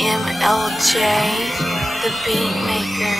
LJ, the beat maker.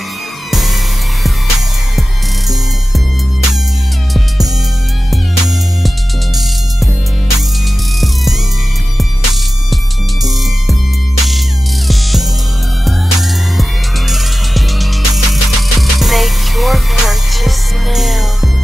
Make your purchase now.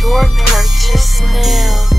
your purchase just now.